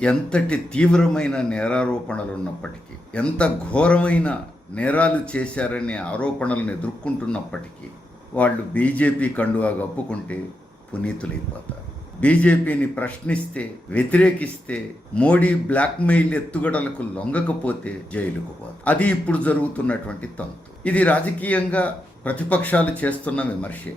ఎంతటి తీవ్రమైన నేరారోపణలు ఉన్నప్పటికీ ఎంత ఘోరమైన నేరాలు చేశారనే ఆరోపణలను ఎదుర్కొంటున్నప్పటికీ వాళ్ళు బీజేపీ కండువా కప్పుకుంటే పునీతులైపోతారు. బీజేపీని ప్రశ్నిస్తే వ్యతిరేకిస్తే మోడీ బ్లాక్మెయిల్ ఎత్తుగడలకు లొంగకపోతే జైలుకు పోతారు. అది ఇప్పుడు జరుగుతున్నటువంటి తంతు. ఇది రాజకీయంగా ప్రతిపక్షాలు చేస్తున్న విమర్శే.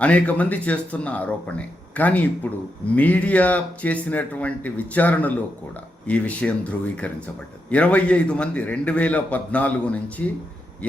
అనేక మంది చేస్తున్న ఆరోపణే. కానీ ఇప్పుడు మీడియా చేసినటువంటి విచారణలో కూడా ఈ విషయం ధృవీకరించబడ్డది. ఇరవై ఐదు మంది రెండు వేల పద్నాలుగు నుంచి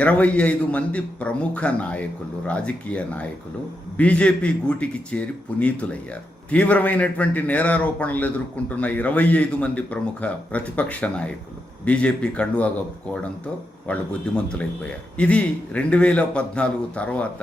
ఇరవై ఐదు మంది ప్రముఖ నాయకులు రాజకీయ నాయకులు బీజేపీ గూటికి చేరి పునీతులయ్యారు. తీవ్రమైనటువంటి నేరారోపణలు ఎదుర్కొంటున్న ఇరవై ఐదు మంది ప్రముఖ ప్రతిపక్ష నాయకులు బీజేపీ కండువా కప్పుకోవడంతో వాళ్ళు బుద్ధిమంతులైపోయారు. ఇది రెండు వేల పద్నాలుగు తర్వాత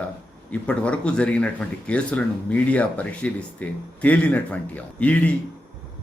ఇప్పటి వరకు జరిగినటువంటి కేసులను మీడియా పరిశీలిస్తే తేలినటువంటి ఈడీ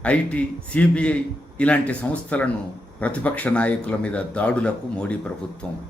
ఐటీ సిబిఐ ఇలాంటి సంస్థలను ప్రతిపక్ష నాయకుల మీద దాడులకు మోడీ ప్రభుత్వం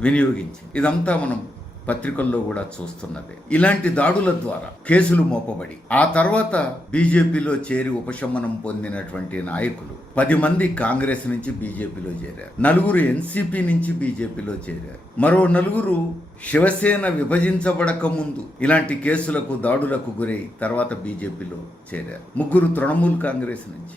వినియోగించింది. ఇదంతా మనం పత్రికల్లో కూడా చూస్తున్నదే. ఇలాంటి దాడుల ద్వారా కేసులు మోపబడి ఆ తర్వాత బీజేపీలో చేరి ఉపశమనం పొందినటువంటి నాయకులు పది మంది కాంగ్రెస్ నుంచి బీజేపీలో చేరారు. నలుగురు ఎన్సీపీ నుంచి బీజేపీలో చేరారు. మరో నలుగురు శివసేన విభజించబడక ముందు ఇలాంటి కేసులకు దాడులకు గురై తర్వాత బీజేపీలో చేరారు. ముగ్గురు తృణమూల్ కాంగ్రెస్ నుంచి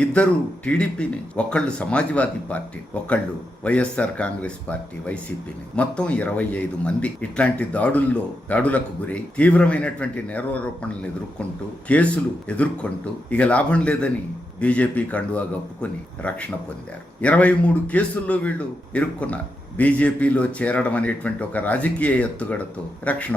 ఇద్దరు టీడీపీ నుంచి ఒకళ్ళు సమాజ్వాదీ పార్టీ ఒకళ్ళు వైఎస్ఆర్ కాంగ్రెస్ పార్టీ వైసీపీ నుంచి. మొత్తం ఇరవై ఐదు మంది. ఇట్లాంటి దాడుల్లో దాడులకు గురై తీవ్రమైనటువంటి నేరారోపణలు ఎదుర్కొంటూ కేసులు ఎదుర్కొంటూ ఇక లాభం లేదని బీజేపీ కండువా కప్పుకొని రక్షణ పొందారు. ఇరవై మూడు కేసుల్లో వీళ్ళు ఇరుక్కున్నారు. బీజేపీలో చేరడం అనేటువంటి ఒక రాజకీయ ఎత్తుగడతో రక్షణ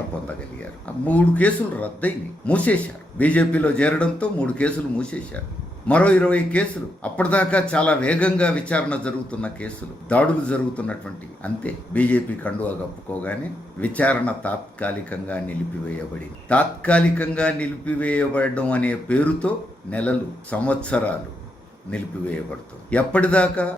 పొందగలిగారు. ఆ మూడు కేసులు రద్దయినాయి. మూసేశారు. బీజేపీలో చేరడంతో మూడు కేసులు మూసేశారు. మరో ఇరవై కేసులు. అప్పటిదాకా చాలా వేగంగా విచారణ జరుగుతున్న కేసులు. దాడులు జరుగుతున్నటువంటి అంతే. బీజేపీ కండువా కప్పుకోగానే విచారణ తాత్కాలికంగా నిలిపివేయబడింది. తాత్కాలికంగా నిలిపివేయబడడం అనే పేరుతో నెలలు సంవత్సరాలు నిలిపివేయబడుతుంది. ఎప్పటిదాకా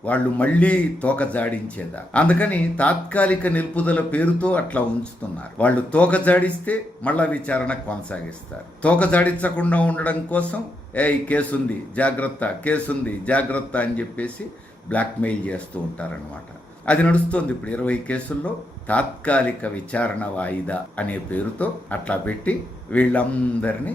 వాళ్ళు మళ్ళీ తోక జాడించేదా? అందుకని తాత్కాలిక నిలుపుదల పేరుతో అట్లా ఉంచుతున్నారు. వాళ్ళు తోక జాడిస్తే మళ్ళా విచారణ కొనసాగిస్తారు. తోక జాడించకుండా ఉండడం కోసం ఏ ఈ కేసుంది జాగ్రత్త కేసు ఉంది జాగ్రత్త అని చెప్పేసి బ్లాక్మెయిల్ చేస్తూ ఉంటారనమాట అది నడుస్తుంది ఇప్పుడు ఇరవై కేసుల్లో. తాత్కాలిక విచారణ వాయిదా అనే పేరుతో అట్లా పెట్టి వీళ్ళందరినీ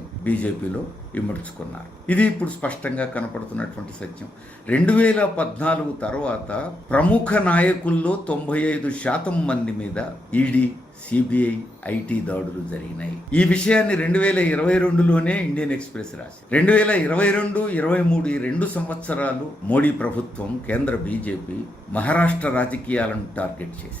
బీజేపీలో ఇముడ్చుకున్నారు. ఇది ఇప్పుడు స్పష్టంగా కనపడుతున్నటువంటి సత్యం. రెండు వేల పద్నాలుగు తర్వాత ప్రముఖ నాయకుల్లో తొంభై ఐదు శాతం మంది మీద ఈడీ సిబిఐ ఐటీ దాడులు జరిగినాయి. ఈ విషయాన్ని రెండు వేల ఇరవై రెండులోనే ఇండియన్ ఎక్స్ప్రెస్ రాసి రెండు వేల ఇరవై రెండు ఇరవై మూడు ఈ రెండు సంవత్సరాలు మోడీ ప్రభుత్వం కేంద్ర బీజేపీ మహారాష్ట్ర రాజకీయాలను టార్గెట్ చేసి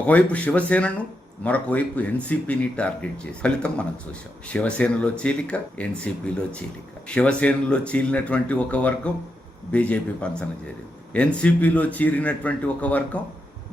ఒకవైపు శివసేనను మరొక వైపు ఎన్సీపీని టార్గెట్ చేసి ఫలితం మనం చూసాం శివసేనలో చీలిక ఎన్సీపీలో చీలిక. శివసేనలో చీలినటువంటి ఒక వర్గం బీజేపీ పంచన చేరింది. ఎన్సీపీలో చీరినటువంటి ఒక వర్గం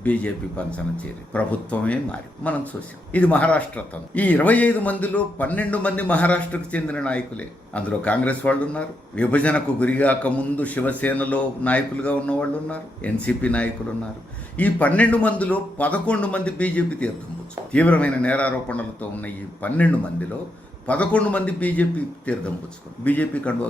బీజేపీ పంచన చేరి ప్రభుత్వమే మారి మనం చూసాం ఇది మహారాష్ట్ర ఈ ఇరవై ఐదు మందిలో పన్నెండు మంది మహారాష్ట్రకు చెందిన నాయకులే. అందులో కాంగ్రెస్ వాళ్ళు ఉన్నారు విభజనకు గురిగాక ముందు శివసేనలో నాయకులుగా ఉన్న వాళ్ళు ఉన్నారు ఎన్సీపీ నాయకులు ఉన్నారు ఈ పన్నెండు మందిలో పదకొండు మంది బీజేపీ తీర్థం తీవ్రమైన నేరారోపణలతో ఉన్న ఈ పన్నెండు మందిలో పదకొండు మంది బీజేపీ తీర్థం పుచ్చుకున్నారు. బీజేపీ కండువా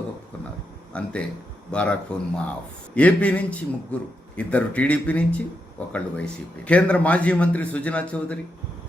కప్పుకున్నారు. అంతే. బారాక్ ఫోన్ మాఫ్. ఏపీ నుంచి ముగ్గురు. ఇద్దరు టీడీపీ నుంచి ఒకళ్ళు వైసీపీ. కేంద్ర మాజీ మంత్రి సుజనా చౌదరి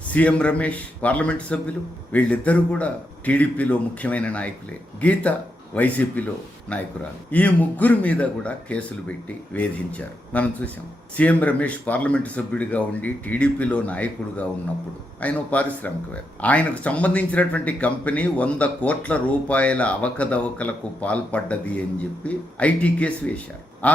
సీఎం రమేష్ పార్లమెంట్ సభ్యులు వీళ్ళిద్దరూ కూడా టీడీపీలో ముఖ్యమైన నాయకులే. గీత వైసీపీలో నాయకురాలు. ఈ ముగ్గురు మీద కూడా కేసులు పెట్టి వేధించారు. మనం చూసాం. సీఎం రమేష్ పార్లమెంటు సభ్యుడిగా ఉండి టీడీపీలో నాయకుడిగా ఉన్నప్పుడు ఆయన పారిశ్రామికవేత్త. ఆయనకు సంబంధించినటువంటి కంపెనీ వంద కోట్ల రూపాయల అవకదవకలకు పాల్పడ్డది అని చెప్పి ఐటీ కేసు వేశారు. ఆ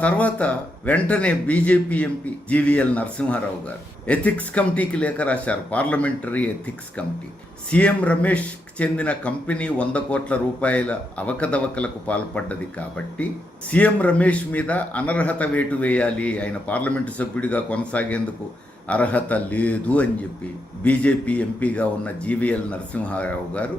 తర్వాత వెంటనే బీజేపీ ఎంపీ జీవీఎల్ నరసింహారావు గారు ఎథిక్స్ కమిటీకి లేఖ రాశారు parliamentary ethics committee CM Ramesh చెందిన కంపెనీ వంద కోట్ల రూపాయల అవకతవకలకు పాల్పడ్డది కాబట్టి సీఎం రమేష్ మీద అనర్హత వేటు వేయాలి ఆయన పార్లమెంటు సభ్యుడిగా కొనసాగేందుకు అర్హత లేదు అని చెప్పి బీజేపీ ఎంపీగా ఉన్న జీవీఎల్ నరసింహారావు గారు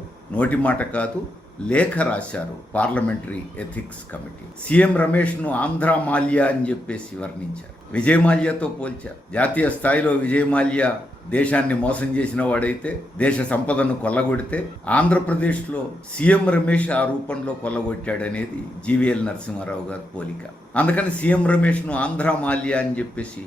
నోటి మాట కాదు లేఖ రాశారు పార్లమెంటరీ ఎథిక్స్ కమిటీ. సీఎం రమేష్ను ఆంధ్ర మాల్యా అని చెప్పేసి వర్ణించారు. విజయమాల్యాతో పోల్చారు. జాతీయ స్థాయిలో విజయ్ మాల్యా దేశాన్ని మోసం చేసిన వాడైతే దేశ సంపదను కొల్లగొడితే ఆంధ్రప్రదేశ్లో సీఎం రమేష్ ఆ రూపంలో కొల్లగొట్టాడనేది జీవీఎల్ నరసింహారావు గారి పోలిక. అందుకని సీఎం రమేష్ను ఆంధ్ర మాల్యా అని చెప్పేసి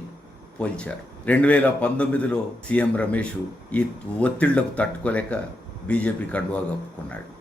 పోల్చారు. రెండు వేల పంతొమ్మిదిలో సీఎం రమేష్ ఈ ఒత్తిళ్ళకు తట్టుకోలేక బీజేపీ కండువా కప్పుకున్నాడు.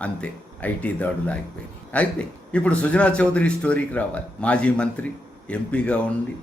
అంతే ఐటీ దాడులు ఆగిపోయినాయి. ఆగిపోయి ఇప్పుడు సుజనా చౌదరి స్టోరీకి రావాలి. మాజీ మంత్రి ఎంపీగా ఉండి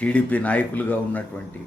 టీడీపీ నాయకులుగా ఉన్నటువంటి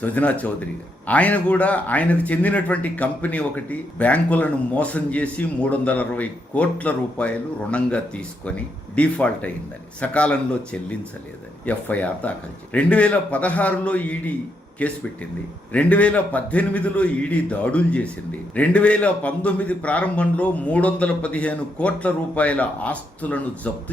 సుజనా చౌదరి గారు. ఆయన కూడా ఆయనకు చెందినటువంటి కంపెనీ ఒకటి బ్యాంకులను మోసం చేసి మూడు వందల అరవై కోట్ల రూపాయలు రుణంగా తీసుకొని డిఫాల్ట్ అయిందని సకాలంలో చెల్లించలేదని ఎఫ్ఐఆర్ దాఖలు రెండు వేల పదహారులో ఈడీ కేసు పెట్టింది. రెండు వేల పద్దెనిమిదిలో ఈడీ దాడులు చేసింది. రెండు వేల పంతొమ్మిది ప్రారంభంలో మూడు వందల పదిహేను కోట్ల రూపాయల ఆస్తులను జప్తు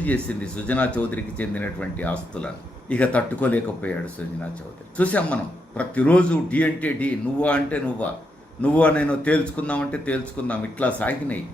చేసింది సుజనా చౌదరికి చెందినటువంటి ఆస్తులను. ఇక తట్టుకోలేకపోయాడు సుజనా చౌదరి. చూసాం మనం ప్రతిరోజు డి అంటే డి నువ్వా అంటే నువ్వా? నువ్వా నేను తేల్చుకుందామంటే తేల్చుకుందాం ఇట్లా సాగినాయి.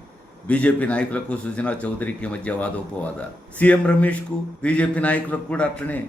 బీజేపీ నాయకులకు సుజనా చౌదరికి మధ్య వాదోపవాదాలు. సీఎం రమేష్కు బీజేపీ నాయకులకు కూడా అట్లనే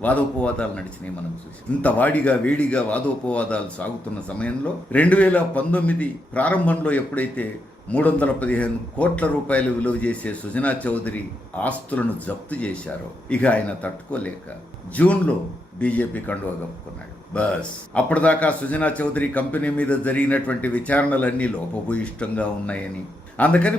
వాదోపవాదాలు నడిచినాయి మనం చూసి. ఇంత వాడిగా వేడిగా వాదోపవాదాలు సాగుతున్న సమయంలో రెండు వేల పంతొమ్మిది ప్రారంభంలో ఎప్పుడైతే మూడు వందల పదిహేను కోట్ల రూపాయలు విలువ చేసే సుజనా చౌదరి ఆస్తులను జప్తు చేశారో ఇక ఆయన తట్టుకోలేక జూన్లో బీజేపీ కండువా కప్పుకున్నాడు. బస్. అప్పటిదాకా సుజనా చౌదరి కంపెనీ మీద జరిగినటువంటి విచారణలన్నీ లోపభూయిష్టంగా ఉన్నాయని అందుకని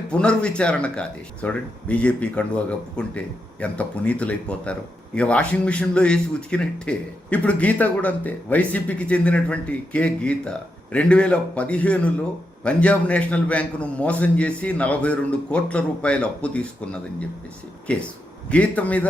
పునర్విచారణకు ఆదేశం చూడండి బీజేపీ కండువా కప్పుకుంటే ఎంత పునీతులైపోతారో. ఇక వాషింగ్ మిషన్లో వేసి ఉతికినట్టే. ఇప్పుడు గీత కూడా అంతే. వైసీపీకి చెందినటువంటి కే గీత రెండు వేల పదిహేనులో పంజాబ్ నేషనల్ బ్యాంకును మోసం చేసి నలభై రెండు కోట్ల రూపాయల అప్పు తీసుకున్నదని చెప్పేసి కేసు. గీత మీద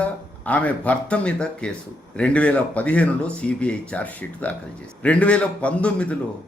ఆమె భర్త మీద కేసు. రెండు వేల పదిహేనులో సిబిఐ ఛార్జ్షీట్ దాఖలు చేసి రెండు వేల పంతొమ్మిదిలో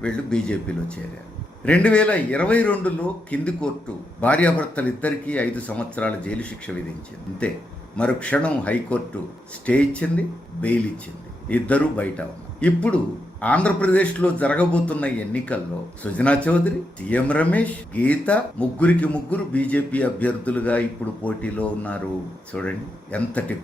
వీళ్ళు బీజేపీలో చేరారు. రెండు వేల ఇరవై రెండులో కింది కోర్టు భార్యాభర్తలిద్దరికీ ఐదు సంవత్సరాల జైలు శిక్ష విధించింది. అంతే మరుక్షణం హైకోర్టు స్టే ఇచ్చింది బెయిల్ ఇచ్చింది. ఇద్దరూ బయట ఉన్నారు. ఇప్పుడు ఆంధ్రప్రదేశ్లో జరగబోతున్న ఎన్నికల్లో సుజనా చౌదరి సీఎం రమేష్ గీత ముగ్గురికి ముగ్గురు బీజేపీ అభ్యర్థులుగా ఇప్పుడు పోటీలో ఉన్నారు. చూడండి ఎంతటి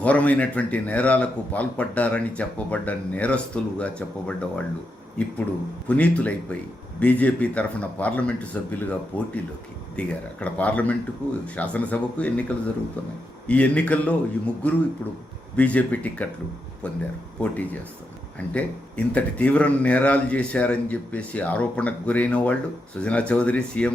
ఘోరమైనటువంటి నేరాలకు పాల్పడ్డారని చెప్పబడ్డ నేరస్తులుగా చెప్పబడ్డ వాళ్ళు. ఇప్పుడు పునీతులైపోయి బీజేపీ తరఫున పార్లమెంటు సభ్యులుగా పోటీలోకి దిగారు. అక్కడ పార్లమెంటుకు శాసనసభకు ఎన్నికలు జరుగుతున్నాయి. ఈ ఎన్నికల్లో ఈ ముగ్గురు ఇప్పుడు బీజేపీ టిక్కెట్లు పొందారు పోటీ చేస్తారు అంటే ఇంతటి తీవ్ర నేరాలు చేశారని చెప్పేసి ఆరోపణకు గురైన వాళ్ళు సుజనా చౌదరి సీఎం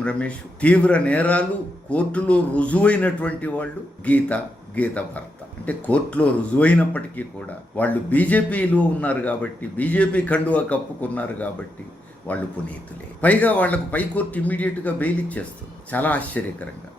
రమేష్ తీవ్ర నేరాలు కోర్టులో రుజువైనటువంటి వాళ్ళు గీత గీత భర్త. అంటే కోర్టులో రుజువైనప్పటికీ కూడా వాళ్ళు బీజేపీలో ఉన్నారు కాబట్టి బీజేపీ కండువా కప్పుకున్నారు కాబట్టి వాళ్ళు పునీతులే. పైగా వాళ్ళకు పై కోర్టు ఇమ్మీడియట్గా బెయిల్ ఇచ్చేస్తుంది. చాలా ఆశ్చర్యకరంగా.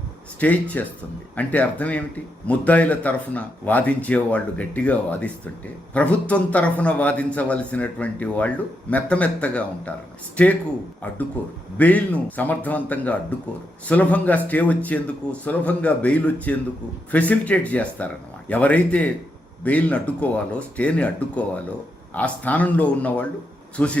స్టే ఇచ్చేస్తుంది. అంటే అర్థం ఏమిటి? ముద్దాయిల తరఫున వాదించే వాళ్ళు గట్టిగా వాదిస్తుంటే ప్రభుత్వం తరఫున వాదించవలసినటువంటి వాళ్ళు మెత్తమెత్తగా ఉంటారు. స్టేకు అడ్డుకోరు. బెయిల్ను సమర్థవంతంగా అడ్డుకోరు. సులభంగా స్టే వచ్చేందుకు సులభంగా బెయిల్ వచ్చేందుకు ఫెసిలిటేట్ చేస్తారన్నమాట. ఎవరైతే బెయిల్ని అడ్డుకోవాలో స్టేని అడ్డుకోవాలో ఆ స్థానంలో ఉన్నవాళ్ళు చూసి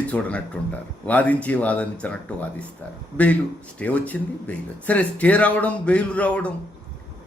చూడనట్టుంటారు. వాదించి వాదించినట్టు వాదిస్తారు. బెయిలు స్టే వచ్చింది బెయిల్ వచ్చింది. సరే స్టే రావడం బెయిల్ రావడం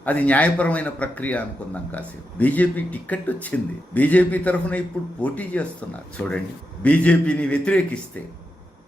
అది న్యాయపరమైన ప్రక్రియ అనుకుందాం కాసేపు. బీజేపీ టికెట్ వచ్చింది. బీజేపీ తరఫున ఇప్పుడు పోటీ చేస్తున్నారు. చూడండి. బీజేపీని వ్యతిరేకిస్తే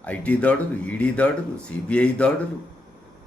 ఐటీ దాడులు ఈడీ దాడులు సిబిఐ దాడులు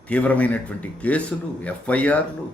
తీవ్రమైనటువంటి కేసులు ఎఫ్ఐఆర్లు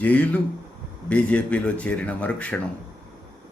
జైలు బీజేపీలో చేరిన మరుక్షణం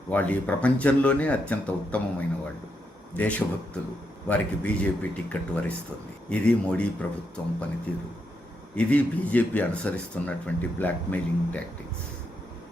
వాళ్ళు ఈ ప్రపంచంలోనే అత్యంత ఉత్తమమైన వాళ్ళు. దేశభక్తులు. వారికి బీజేపీ టిక్కెట్ వరిస్తుంది. ఇది మోడీ ప్రభుత్వం పనితీరు. ఇది బీజేపీ అనుసరిస్తున్నటువంటి బ్లాక్మెయిలింగ్ టాక్టిక్స్.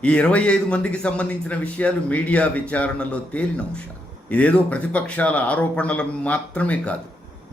ఈ ఇరవై ఐదు మందికి సంబంధించిన విషయాలు మీడియా విచారణలో తేలిన అంశాలు ఇదేదో ప్రతిపక్షాల ఆరోపణలు మాత్రమే కాదు.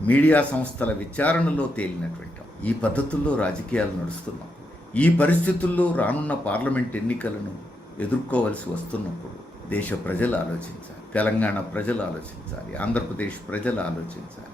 మీడియా సంస్థల విచారణలో తేలినటువంటి ఈ పద్ధతుల్లో రాజకీయాలు నడుస్తున్నాం ఈ పరిస్థితుల్లో రానున్న పార్లమెంట్ ఎన్నికలను ఎదుర్కోవలసి వస్తున్నప్పుడు దేశ ప్రజలు ఆలోచించాలి తెలంగాణ ప్రజలు ఆలోచించాలి ఆంధ్రప్రదేశ్ ప్రజలు ఆలోచించాలి.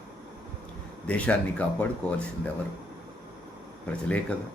దేశాన్ని కాపాడుకోవాల్సింది ఎవరు? ప్రజలే కదా.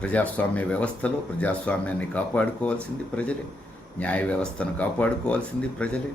ప్రజాస్వామ్య వ్యవస్థలో ప్రజాస్వామ్యాన్ని కాపాడుకోవాల్సింది ప్రజలే. న్యాయ వ్యవస్థను కాపాడుకోవాల్సింది ప్రజలే.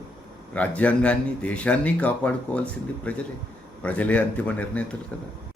రాజ్యాంగాన్ని దేశాన్ని కాపాడుకోవాల్సింది ప్రజలే. ప్రజలే అంతిమ నిర్ణేతలు కదా.